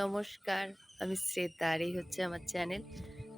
নমস্কার, আমি শ্রেতা আর এই হচ্ছে আমার চ্যানেল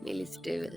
মিলি স্টেবল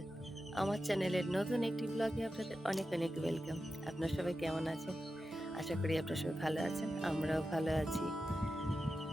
আমার চ্যানেলের নতুন একটি ব্লগে আপনাদের অনেক অনেক ওয়েলকাম। আপনার সবাই কেমন আছেন? আশা করি আপনার সবাই ভালো আছেন, আমরাও ভালো আছি।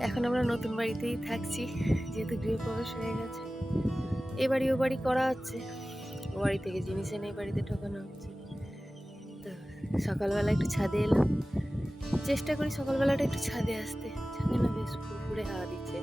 এখন আমরা নতুন বাড়িতেই থাকছি, যেহেতু গৃহপ্রবেশ হয়ে গেছে। এ বাড়ি ও বাড়ি করা হচ্ছে। ও বাড়ি থেকে জিনিস এনে এই বাড়িতে ঢোকানো হচ্ছে। তো সকালবেলা একটু ছাদে এলাম। চেষ্টা করি সকালবেলাটা একটু ছাদে আসতে। ছাদে না বেশ ফুরফুরে হাওয়া দিচ্ছে।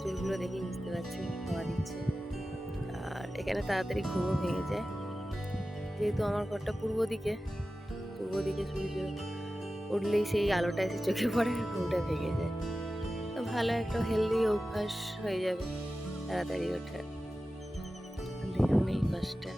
চুলগুলো দেখেই বুঝতে পারছি, হাওয়া দিচ্ছে। আর এখানে তাড়াতাড়ি ঘুমও ভেঙে যায়। যেহেতু আমার ঘরটা পূর্ব দিকে পূর্ব দিকে সূর্য উঠলেই সেই আলোটা এসে চোখে পড়ে, ঘুমটা ভেঙে যায়। তো ভালো একটা হেলদি অভ্যাস হয়ে যাবে তাড়াতাড়ি ওঠার। দেখুন এই পাশটা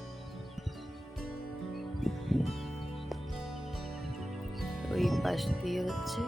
ওই পাশ দিয়ে হচ্ছে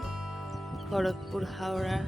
খড়গপুর হাওড়া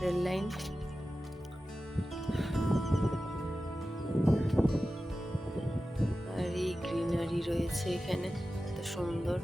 রেল লাইন আর এই গ্রিনারি রয়েছে এখানে, এত সুন্দর।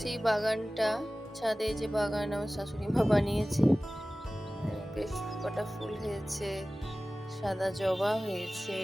সেই বাগানটা, ছাদে যে বাগান আমার শাশুড়ি মা বানিয়েছে, বেশ কটা ফুল হয়েছে, সাদা জবা হয়েছে।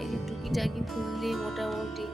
এই যে টুকিটাকি ফুল দিয়ে মোটামুটি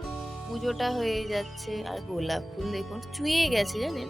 পুজোটা হয়ে যাচ্ছে, আর গোলাপ ফুল দেখুন, চুয়ে গেছে জানেন?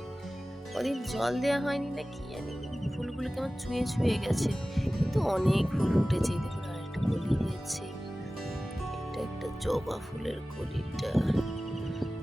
কদিন জল দেওয়া হয়নি না কি জানি, ফুলগুলো কেমন চুয়ে ছুঁয়ে গেছে। কিন্তু অনেক ফুল উঠেছে দেখুন আর একটা কলি হয়েছে। এটা একটা জবা ফুলের কলিটা।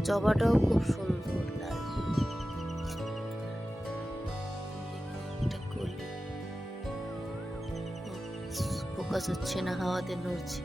জবাটাও খুব সুন্দর লাল একটা ফোকাস হচ্ছে না, হাওয়াতে নড়ছে।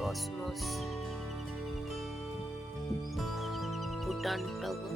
কসমস ভুটান টগর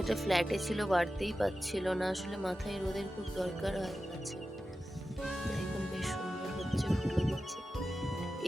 এটা ফ্ল্যাটে ছিল, বাড়তেই পাচ্ছিল না। আসলে মাথায় রোদের খুব দরকার হয় আছে এখন বেশ সুন্দর হচ্ছে ফুলে দিচ্ছে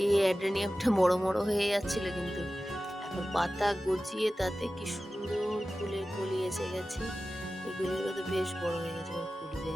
এই অ্যাড্রেনিয়ামটা বড় বড় হয়ে যাচ্ছিল কিন্তু। এখন পাতা গজিয়ে তাতে কি সুন্দর ফুলের কলি এসে গেছে। এগুলো তো বেশ বড় হয়ে গেছে ফুলবে।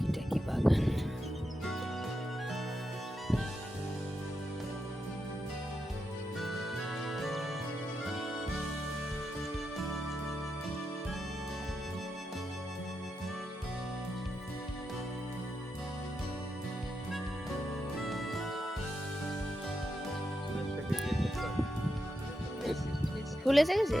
ফুল এসে গেছে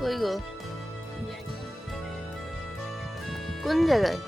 কই গো? কোন জায়গায়?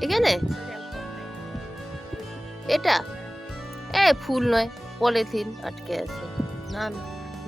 এখানে? এটা? এ ফুল নয় পলিথিন আটকে আছে। না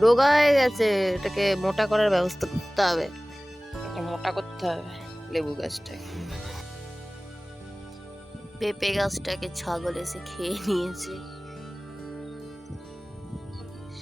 রোগা হয়ে গেছে এটাকে মোটা করার ব্যবস্থা করতে হবে। মোটা করতে হবে। লেবু গাছটাকে পেঁপে গাছটাকে ছাগল এসে খেয়ে নিয়েছে।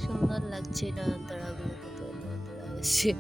সুন্দর লাগছে না তারাগুলো কত নড়াচড়া হচ্ছে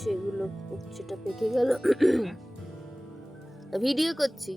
সেগুলো উচ্ছেটা পেকে গেল। ভিডিও করছি।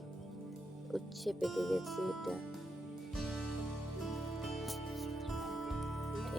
উচ্ছে পেকে গেছে এটা।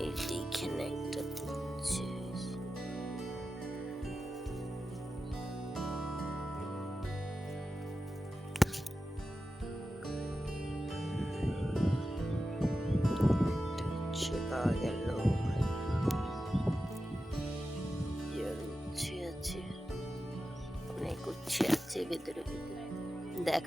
এই যে এখানে একটা উচ্ছে।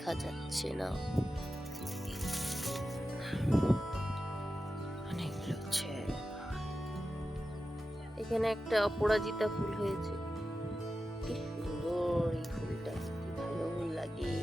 দেখা যাচ্ছে না। অনেকগুলো এখানে একটা অপরাজিতা ফুল হয়েছে। কি সুন্দর এই ফুলটা ভালো লাগে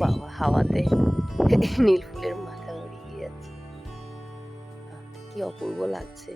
বাবা হাওয়াতে নীল ফুলের মাথা উড়িয়ে যাচ্ছে কি অপূর্ব লাগছে।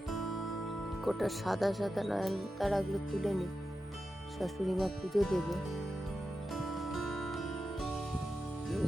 গোটা সাদা সাদা নয়ন তারাগুলো তুলে নি শাশুড়ি মা পুজো দেবে।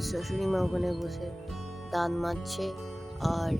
শাশুড়ি মা ওখানে বসে দান মারছে আর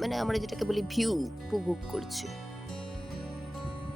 মানে আমরা যেটাকে বলি ভিউ উপভোগ করছে।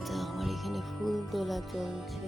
তা আমার এখানে ফুল তোলা চলছে।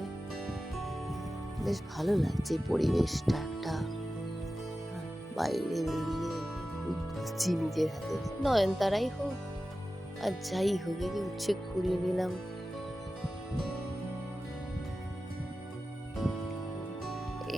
বেশ ভালো লাগছে পরিবেশটা একটা। বাইরে বেরিয়ে নিজের হাতে। নয়নতারাই হোক আর যাই হোক, এই যে উচ্ছে কুড়িয়ে নিলাম।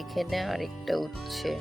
এখানে আরেকটা উচ্ছে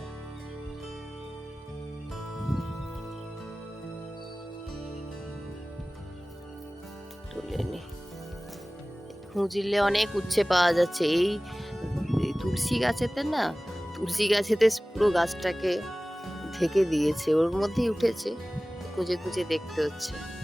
তুলে নি। খুঁজিলে অনেক উচ্ছে পাওয়া যাচ্ছে। এই তুলসী গাছেতে না, তুলসী গাছেতে পুরো গাছটাকে ঢেকে দিয়েছে। ওর মধ্যেই উঠেছে। খুঁজে খুঁজে দেখতে হচ্ছে।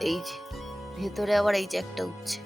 এই যে ভেতরে আবার এই যে একটা উচ্ছে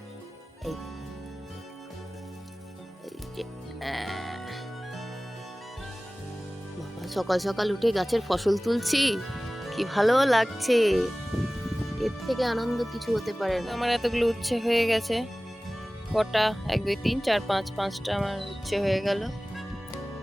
এই এই যে বাবা সকাল সকাল উঠে গাছের ফসল তুলছি। কি ভালো লাগছে। এর থেকে আনন্দ কিছু হতে পারে না। আমার এতগুলো উচ্ছে হয়ে গেছে। কটা? এক দুই তিন চার পাঁচ পাঁচটা আমার উচ্ছে হয়ে গেল।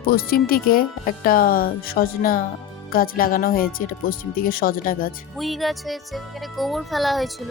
পশ্চিম দিকে একটা সজনা গাছ লাগানো হয়েছে এটা পশ্চিম দিকে সজনা গাছ। পুঁই গাছ হয়েছে এখানে গোবর ফেলা হয়েছিল।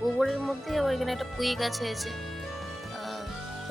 গোবরের মধ্যে আবার এখানে একটা পুঁই গাছ হয়েছে।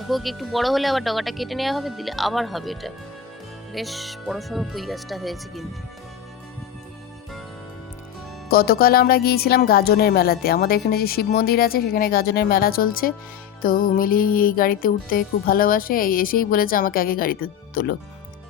হোক একটু বড় হলে আবার ডগাটা কেটে নেওয়া হবে দিলে আবার হবে এটা। বেশ বড় সড়ো পুঁই গাছটা হয়েছে কিন্তু। গতকাল আমরা গিয়েছিলাম গাজনের মেলাতে। আমাদের এখানে যে শিব মন্দির আছে সেখানে গাজনের মেলা চলছে। তো মিলি এই গাড়িতে উঠতে খুব ভালোবাসে এই এসেই বলেছে আমাকে আগে গাড়িতে তোলো।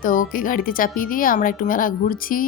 তো ওকে গাড়িতে চাপিয়ে দিয়ে আমরা একটু মেলা ঘুরছি।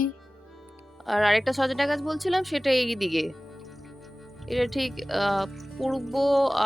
আর আরেকটা সজনা গাছ বলছিলাম, সেটা এই দিকে এটা ঠিক পূর্ব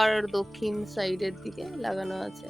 আর দক্ষিণ সাইডের দিকে লাগানো আছে।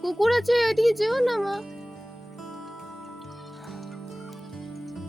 কুকুর আছে ওইদিকে যেও না মা।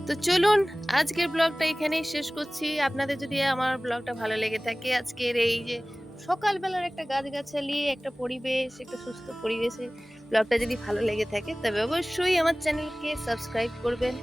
তো চলুন, আজকের ব্লগটা এখানেই শেষ করছি। আপনাদের যদি আমার ব্লগটা ভালো লেগে থাকে, আজকের এই যে সকালবেলার একটা গাছগাছালি, একটা পরিবেশ, একটা সুস্থ পরিবেশে ব্লগটা যদি ভালো লেগে থাকে, তবে অবশ্যই আমার চ্যানেলকে সাবস্ক্রাইব করবেন।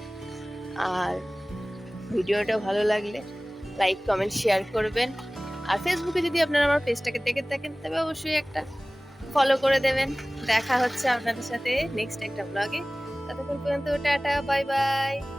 আর ভিডিওটা ভালো লাগলে লাইক, কমেন্ট, শেয়ার করবেন। আর ফেসবুকে যদি আপনারা আমার পেজটাকে দেখে থাকেন, তবে অবশ্যই একটা ফলো করে দেবেন। দেখা হচ্ছে আপনাদের সাথে নেক্সট একটা ব্লগে ততক্ষণ পর্যন্ত টাটা বাই বাই